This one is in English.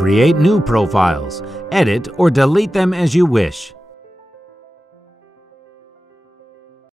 create new profiles, edit or delete them as you wish.